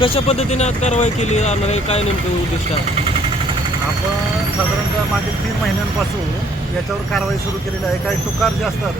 कशा पद्धतीने आज कारवाई केली जाणार आहे? काय नेमकं उद्दिष्ट आहे? आपण साधारणतः मागील तीन महिन्यांपासून याच्यावर कारवाई सुरू केलेली आहे. काही टुकार जे असतात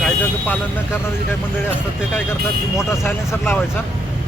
कायद्याचं पालन न करणारे जे काही मंडळी असतात ते काय करतात की मोठा सायलेन्सर लावायचा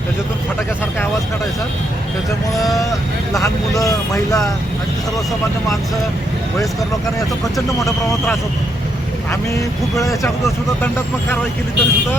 त्याच्यातून फटाक्यासारखा आवाज काढायचा. त्याच्यामुळं लहान मुलं महिला आणि सर्वसामान्य माणसं वयस्कर लोकांना याचा प्रचंड मोठ्या प्रमाणात त्रास होतो. आम्ही खूप वेळा याच्या अगोदर सुद्धा दंडात्मक कारवाई केली तरी सुद्धा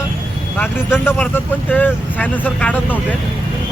नागरिक दंड भरतात पण ते सायलेन्सर काढत नव्हते.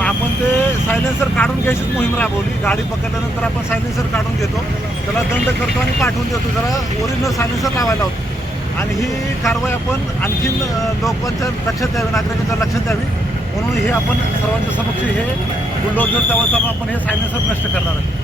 आपण ते सायलेन्सर काढून घ्यायचीच मोहीम राबवली. गाडी पकडल्यानंतर आपण सायलेन्सर काढून घेतो. त्याला दंड करतो आणि पाठवून देतो. जरा ओरिजिनल सायलेन्सर लावायला होतो. आणि ही कारवाई आपण आणखीन लोकांच्या लक्षात द्यावी नागरिकांच्या लक्षात द्यावी. म्हणून हे आपण सर्वांच्या समक्ष हे बुलडोजर त्यावेळेस आपण हे सायलेन्सर नष्ट करणार आहे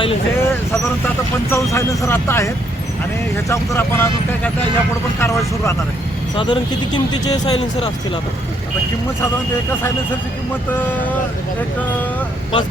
हे साधारणतः आता पंचावन्न सायलेन्सर आता आहेत. आणि ह्याच्या अगोदर आपण अजून काय करता यापुढे पण कारवाई सुरू राहणार आहे. साधारण किती किमतीचे सायलेन्सर असतील आता? आता किंमत साधारणतः एका सायलेन्सरची किंमत अ, एक अ, पाच.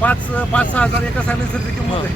पाच पाच सहा हजार एका सायलेन्सरची किंमत आहे.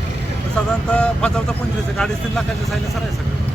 साधारणतः पाच चौथा पंचवीस आहे अडीच तीन लाखाचे सायलेन्सर आहे सगळं.